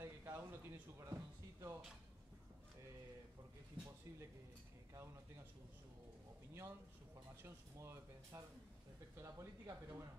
de que cada uno tiene su corazoncito, eh, porque es imposible que, cada uno tenga su, opinión, su formación, su modo de pensar respecto a la política, pero bueno,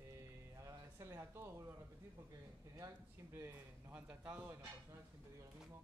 eh, agradecerles a todos, vuelvo a repetir, porque en general siempre nos han tratado, en lo personal siempre digo lo mismo,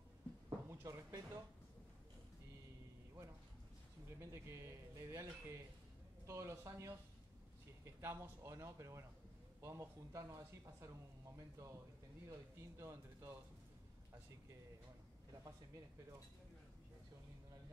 con mucho respeto. Y bueno, simplemente que la ideal es que todos los años, si es que estamos o no, pero bueno, podamos juntarnos así, pasar un momento extendido, distinto pasen bien, espero que sea